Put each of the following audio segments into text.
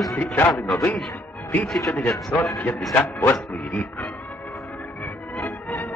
Зустрічали новий 1958 рік.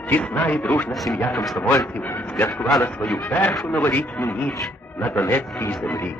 Тісна і дружна сім'я комсомольців святкувала свою першу новорічну ніч на Донецькій землі.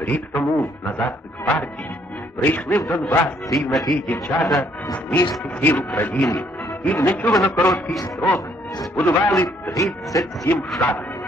Рік тому на заклик партії прийшли в Донбас ці юнаки дівчата з міст сіл України і в нечувано короткий строк збудували 37 шахт.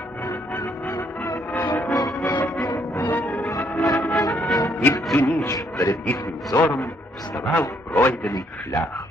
І ніч перед їхнім зором вставав пройдений шлях.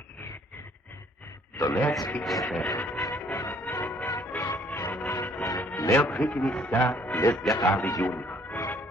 Донецький степ. Необжиті місця не злякали юних.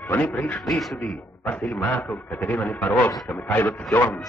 Вони прийшли сюди, Василь Маков, Катерина Нефаровська, Михайло Цьонц,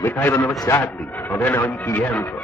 Михайло Новосядлий, Олена Онікієнко,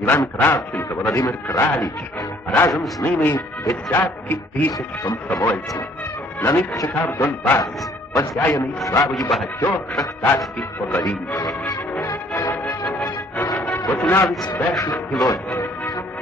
Іван Кравченко, Володимир Краліч, а разом з ними десятки тисяч комсомольців. На них чекав Донбас, осяяний славою багатьох шахтарських поколінь. Починали з перших пілотів,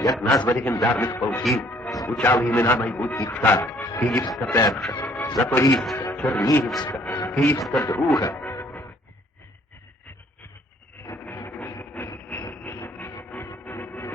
як назва легендарних полків, звучали імена майбутніх шахт. Київська перша, Запорізька, Чернігівська, Київська друга.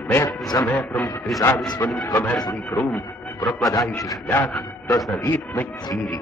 Метр за метром вгризались вони в промерзлий ґрунт, прокладаючи шлях до завітної цілі.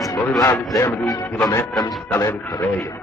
Сповивали землю кілометрами сталевих рейок,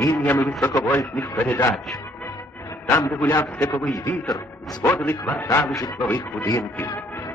лініями високовольтних передач. Там, де гуляв степовий вітер, зводили квартали житлових будинків.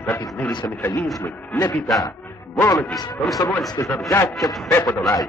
Запізнилися механізми, не біда. Молодість, комсомольське завзяття все подолає.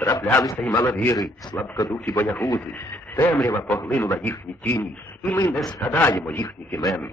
Траплялися й маловіри, слабкодухі боягузи. Темрява поглинула їхні тіні, і ми не згадаємо їхніх імен.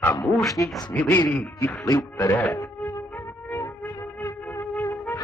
А мужні й сміливі йшли вперед.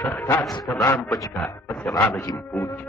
Шахтарська лампочка осявала їм путь.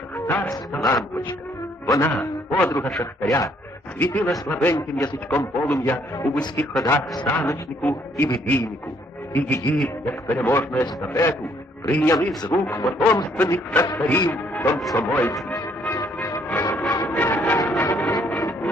Шахтарська лампочка, вона, подруга шахтаря, світила слабеньким язичком полум'я у вузьких ходах саночнику і вибійнику. І її, як переможну естафету, прийняли з рук потомственних шахтарів комсомольців.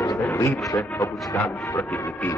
Все глибше опускались противники.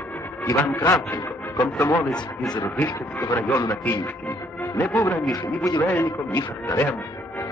Іван Кравченко, комсомолець із Ржищенського району на Київщині, не був раніше ні будівельником, ні шахтарем.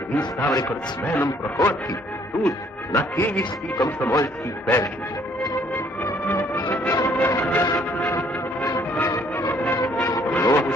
Він став рекордсменом проходків тут, на Київській комсомольській першій.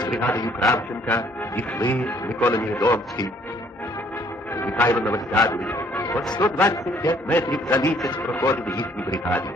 Бригадою Кравченка йшли Микола Нєвідомський, Михайло Новосядлий. По 125 метрів за місяць проходили їхні бригади.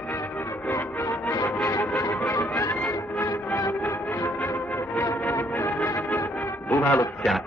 Бувало всяке.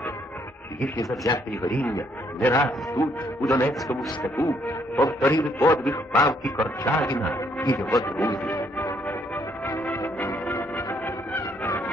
Їхнє завзяття і горіння не раз тут, у Донецькому степу, повторили подвиг Павки Корчагіна і його друзів.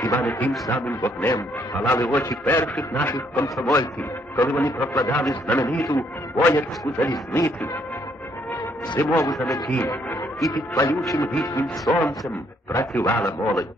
Хіба не тим самим вогнем палали очі перших наших комсомольців, коли вони прокладали знамениту боярську залізницю, зимову заметі, і під палючим літнім сонцем працювала молодь.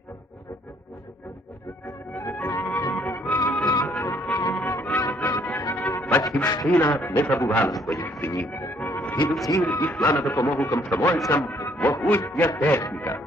Батьківщина не забувала своїх синів. Звідусіль йшла на допомогу комсомольцям могутня техніка.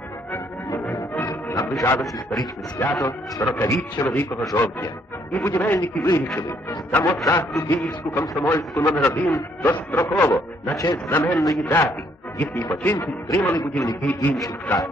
Наближалось історичне свято сорокаріччя Великого жовтня. І будівельники вирішили саму шахту Київську комсомольську номер 1 достроково на честь знаменної дати. Їхній почин підтримали будівники інших шахт.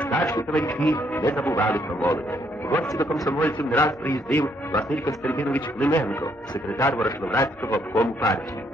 Старші товариші не забували про молодь. Гості до комсомольців не раз приїздив Василь Костянтинович Клименко, секретар Ворошиловградського обкому партії.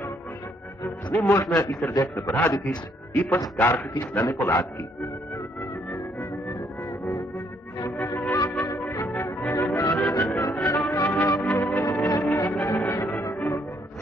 З ним можна і сердечно порадитись, і поскаржитись на неполадки.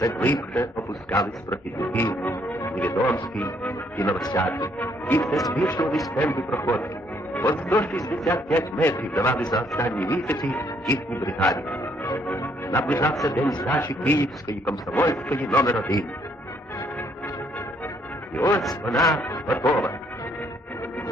Все глибше опускались прохідники, Невідомський і Новосядний. І все збільшувались темпи проходки. По 165 метрів давали за останні місяці їхні бригади. Наближався день здачі Київської комсомольської номер один. І ось вона готова.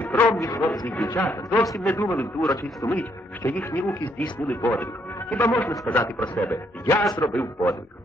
Скромні хлопці і дівчата зовсім не думали в ту урочисту мить, що їхні руки здійснили подвиг. Хіба можна сказати про себе Я зробив подвиг.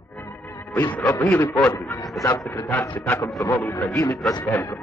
Ви зробили подвиг, сказав секретар ЦК комсомолу України Троскенко.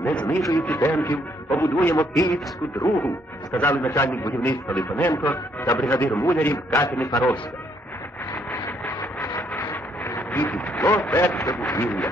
не знижуючи темпів, побудуємо Київську другу, сказали начальник будівництва Липоненко та бригадир мулярів Катя Фаровська. І пішло перше будівля.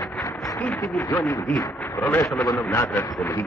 Скільки мільйонів літ пролежало воно в надрах землі.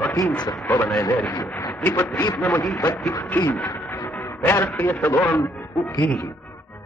Рокінця схована енергія. І потрібна моїй батьківщині. Перший ешелон у Київ.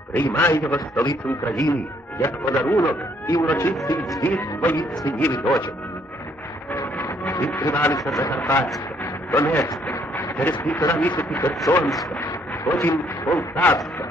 Приймай його столицю України як подарунок і урочистий звіт своїх синів і дочок. Відкривалися Закарпатська, Донецька, через півтора місяці Херсонська, потім Полтавська,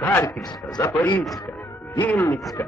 Харківська, Запорізька, Вінницька,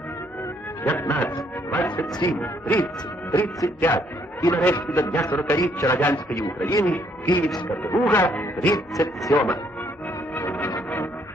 15, 27, 30, 35 і нарешті до Дня 40-річчя Радянської України Київська друга, 37.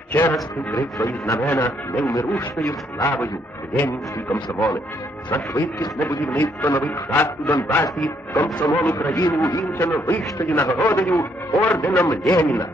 Ще раз прикрив свої знамена невмирущою славою Ленінський комсомолець. За швидкісне будівництво нових шахт у Донбасі комсомол України увінчано вищою нагородою орденом Леніна.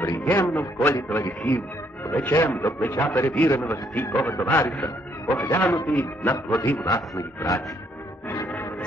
Приємно в колі товаришів, плечем до плеча перевіреного стійкого товариша, поглянути на плоди власної праці.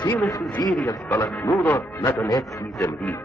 Ціле сузір'я спалахнуло на Донецькій землі.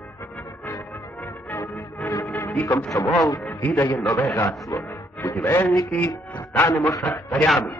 І комсомол кидає нове гасло. Будівельники станемо шахтарями.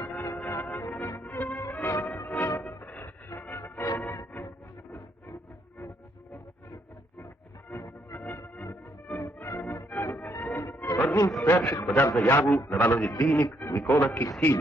Одним з перших подав заяву на валовідбійник Микола Кисіль.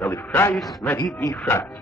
Залишаюсь на рідній шахті.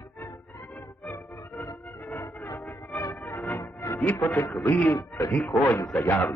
І потекли рікою заяви.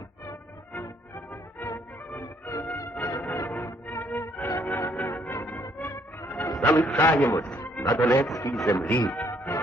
Залишаємось на Донецькій землі,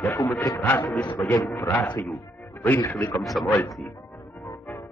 яку ми прикрасили своєю працею, вирішили комсомольці.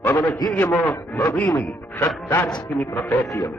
Поволодіємо новими шахтарськими професіями.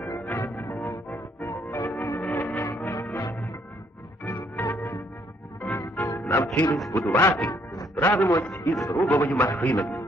Навчились будувати, справимось із рубовою машиною.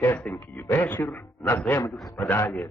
Коли вечір на землю спадає,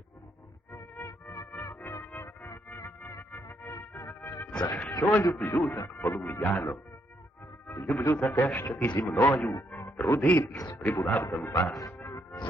за що люблю так полум'яно? Люблю за те, що ти зі мною трудитись прибула в Донбас,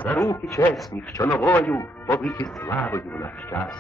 за руки чесні, що новою побиті славою в наш час.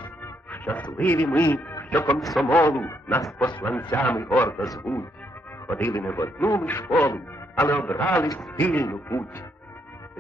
Щасливі ми, що комсомолу нас посланцями гордо звуть. Ходили не в одну ми школу, але обрали спільну путь.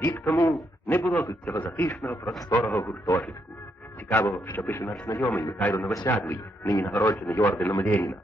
Рік тому не було тут цього затишного просторого гуртожитку. Цікаво, що пише наш знайомий Михайло Новосядлий, нині нагороджений орденом Леніна.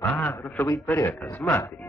А, грошовий переказ матері.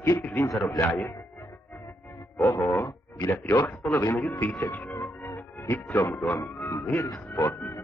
Скільки ж він заробляє? Ого, біля трьох з половиною тисяч. І в цьому домі мир і спокій.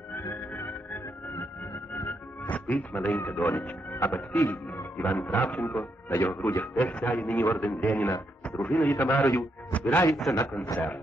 Спить маленька донечка, а батьки її, Іван Кравченко, на його грудях теж сяє нині орден Леніна, дружиною Тамарою збираються на концерт.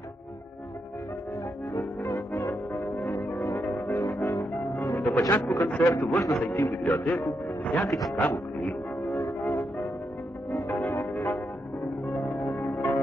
До початку концерту можна зайти в бібліотеку, взяти цікаву книгу.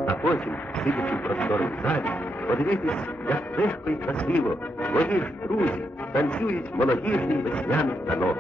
А потім, сидячи в просторній залі, подивитись, як легко і красиво свої ж друзі танцюють молодіжний весняний танок.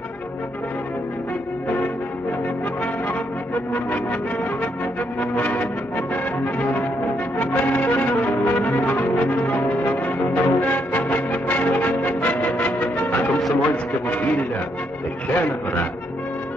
Комсомольське вугілля тече на.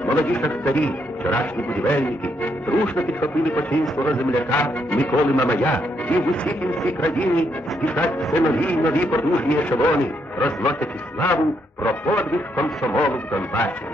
Молоді шахтарі, вчорашні будівельники, дружно підхопили почин свого земляка Миколи Мамая, і в усій кінці країні спішать все нові й нові потужні ешелони, розносячи славу про подвиг комсомолу в Донбасі.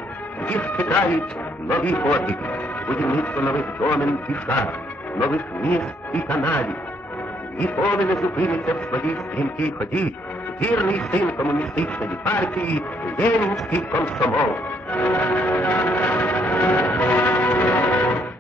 Їх чекають нові подвиги, будівництво нових домен і шахт, нових міст і каналів. Ніколи не зупиниться в своїй стрімкій ході вірний син комуністичної партії Ленінський комсомол.